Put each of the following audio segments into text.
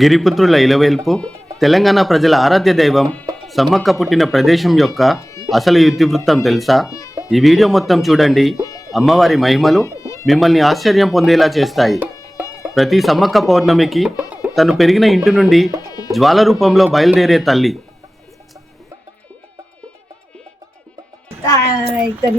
గిరిపుత్రుల ఇలవేల్పు తెలంగాణ ప్రజల ఆరాధ్య దైవం సమ్మక్క పుట్టిన ప్రదేశం యొక్క అసలు ఇతివృత్తం తెలుసా? ఈ వీడియో మొత్తం చూడండి. అమ్మవారి మహిమలు మిమ్మల్ని ఆశ్చర్యం పొందేలా చేస్తాయి. ప్రతి సమ్మక్క పౌర్ణమికి తను పెరిగిన ఇంటి నుండి జ్వాల రూపంలో బయలుదేరే తల్లి. ఇక్కడ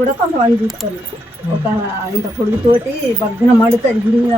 కూడా కొంతమంది చూస్తారు ఒక ఇంత పొడుగుతోటి బగ్గున మడుతుంది గుడి మీద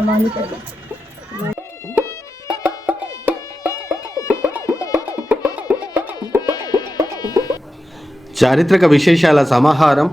చారిత్రక విశేషాల సమాహారం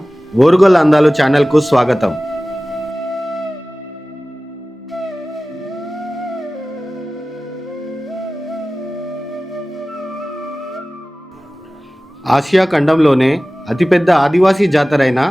ఓరుగొల్ల అందాలు ఛానల్కు స్వాగతం. ఆసియా ఖండంలోనే అతిపెద్ద ఆదివాసీ జాతరైన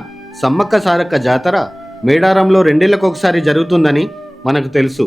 సమ్మక్క సారక్క జాతర మేడారంలో రెండేళ్ళకొకసారి జరుగుతుందని మనకు తెలుసు.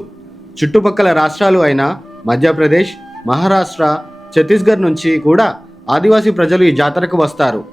చుట్టుపక్కల రాష్ట్రాలు అయిన మధ్యప్రదేశ్ మహారాష్ట్ర ఛత్తీస్గఢ్ నుంచి కూడా ఆదివాసీ ప్రజలు ఈ జాతరకు వస్తారు.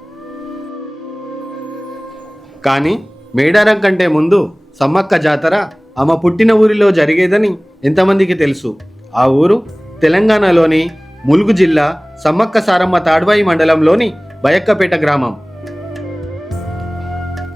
కానీ మేడారం కంటే ముందు సమ్మక్క జాతర ఆమె పుట్టిన ఊరిలో జరిగేదని ఎంతమందికి తెలుసు. ఆ ఊరు తెలంగాణలోని ములుగు జిల్లా సమ్మక్క సారమ్మ తాడ్వాయి మండలంలోని బయక్కపేట గ్రామం.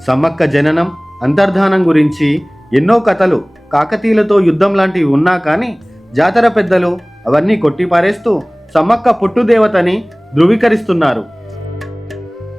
సమ్మక్క జననం అంతర్ధానం గురించి ఎన్నో కథలు కాకతీయులతో యుద్ధం లాంటివి ఉన్నా కానీ జాతర పెద్దలు అవన్నీ కొట్టిపారేస్తూ సమ్మక్క పుట్టుదేవతని ధృవీకరిస్తున్నారు.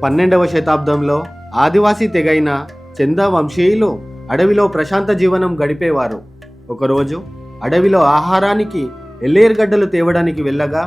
పన్నెండవ శతాబ్దంలో ఆదివాసీ తెగైన చందా వంశీయులు అడవిలో ప్రశాంత జీవనం గడిపేవారు. ఒకరోజు అడవిలో ఆహారానికి ఎల్లేరుగడ్డలు తేవడానికి వెళ్ళగా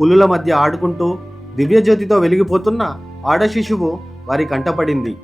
పులుల మధ్య ఆడుకుంటూ దివ్యజ్యోతితో వెలిగిపోతున్న ఆడ శిశువు వారి కంటపడింది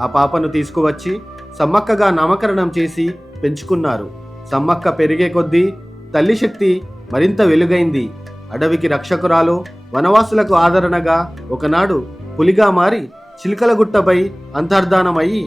ఆ పాపను తీసుకువచ్చి సమ్మక్కగా నామకరణం చేసి పెంచుకున్నారు. సమ్మక్క పెరిగే కొద్దీ తల్లి శక్తి మరింత వెలుగైంది. అడవికి రక్షకురాలు వనవాసులకు ఆదరణగా ఒకనాడు పులిగా మారి చిలుకల గుట్టపై అంతర్ధానమయ్యి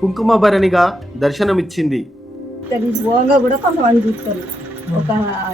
కుంకుమభరణిగా దర్శనమిచ్చింది. పోగా కూడా కొంతమంది చూస్తారు ఒక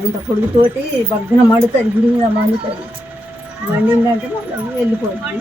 ఇంత పొడుగుతోటి బగ్గున మడుతుంది గుడి మీద మండుతుంది మండిందంటే వెళ్ళిపోతుంది.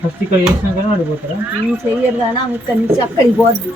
ఫస్ట్ ఇక్కడ చేసినా కానీ ఆడిపోతారా? ఈ చెయ్యరు కానీ ఆమె ఇక్కడి నుంచి అక్కడికి పోద్ది.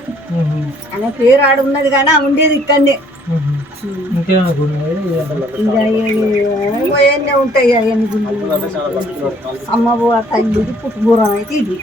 ఆమె పేరు ఆడ ఉన్నది కానీ ఆమె ఉండేది ఇక్కడనే. ఎన్ని ఉంటాయి అవన్నీ అమ్మబు తల్లిది పుట్టుబూరం అయితే ఇది.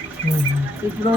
ఇప్పుడు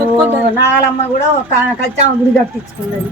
నాగలమ్మ కూడా ఒక కలిసి ఆమె గుడి కట్టించుకున్నది.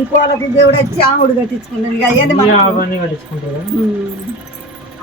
ఇంకోళ్ళకు దేవుడు వచ్చి ఆమె గుడి కట్టించుకున్నది. ఇక అవన్నీ.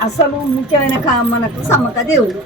అసలు ముఖ్యమైన కా- మనకు సమ్మక దేవుడు.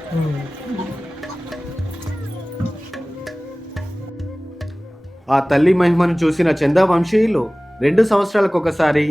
ఆ తల్లి మహిమను చూసిన చందా వంశీయులు రెండు సంవత్సరాలకు ఒకసారి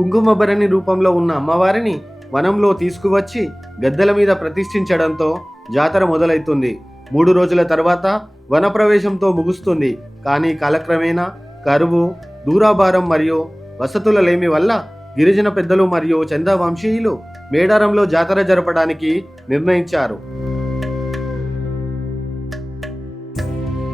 కుంకుమభరణి రూపంలో ఉన్న అమ్మవారిని వనంలో తీసుకువచ్చి గద్దెల మీద ప్రతిష్ఠించడంతో జాతర మొదలైతుంది. మూడు రోజుల తర్వాత వనప్రవేశంతో ముగుస్తుంది. కానీ కాలక్రమేణా కరువు దూరాభారం మరియు వసతుల లేమి వల్ల గిరిజన పెద్దలు మరియు చందా వంశీయులు మేడారంలో జాతర జరపడానికి నిర్ణయించారు.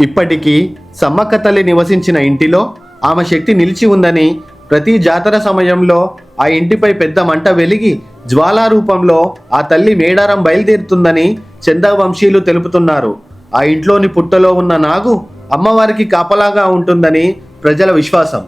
ఇప్పటికీ సమ్మక్క తల్లి నివసించిన ఇంటిలో ఆమె శక్తి నిలిచి ఉందని ప్రతి జాతర సమయంలో ఆ ఇంటిపై పెద్ద మంట వెలిగి జ్వాలా రూపంలో ఆ తల్లి మేడారం బయలుదేరుతుందని చందావంశీయులు తెలుపుతున్నారు. ఆ ఇంట్లోని పుట్టలో ఉన్న నాగు అమ్మవారికి కాపలాగా ఉంటుందని ప్రజల విశ్వాసం.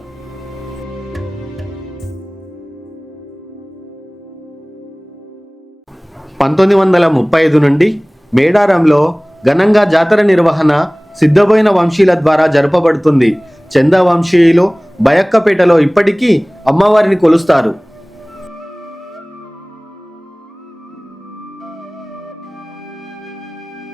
పంతొమ్మిది వందల ముప్పై ఐదు నుండి మేడారంలో ఘనంగా జాతర నిర్వహణ సిద్ధబోయిన వంశీల ద్వారా జరపబడుతుంది. చంద వంశీయులు బయక్కపేటలో ఇప్పటికీ అమ్మవారిని కొలుస్తారు.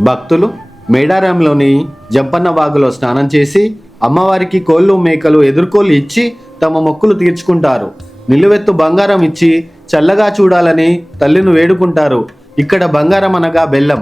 భక్తులు మేడారంలోని జంపన్న వాగులో స్నానం చేసి అమ్మవారికి కోళ్ళు మేకలు ఎదుర్కోళ్ళు ఇచ్చి తమ మొక్కులు తీర్చుకుంటారు. నిలువెత్తు బంగారం ఇచ్చి చల్లగా చూడాలని తల్లిని వేడుకుంటారు. ఇక్కడ బంగారం అనగా బెల్లం.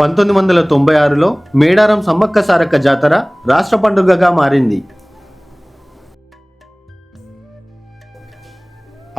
పంతొమ్మిది వందల తొంభై ఆరులో మేడారం సమ్మక్క సారక్క జాతర రాష్ట్ర పండుగగా మారింది.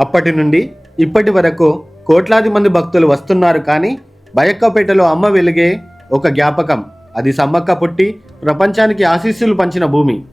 అప్పటి నుండి ఇప్పటి వరకు కోట్లాది మంది భక్తులు వస్తున్నారు కానీ బయక్కపేటలో అమ్మ వెలిగే ఒక జ్ఞాపకం. అది సమ్మక్క పుట్టి ప్రపంచానికి ఆశీస్సులు పంచిన భూమి.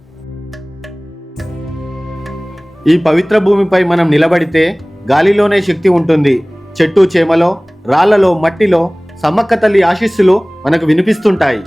ఈ పవిత్ర భూమిపై మనం నిలబడితే గాలిలోనే శక్తి ఉంటుంది. చెట్టు చేమలో రాళ్ళలో మట్టిలో సమ్మక్క తల్లి ఆశీస్సులు మనకు వినిపిస్తుంటాయి.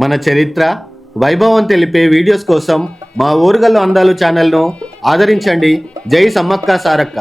మన చరిత్ర వైభవం తెలిపే వీడియోస్ కోసం మా ఊరుగల్లు అందాలు ఛానల్ను ఆదరించండి. జై సమ్మక్క సారక్క.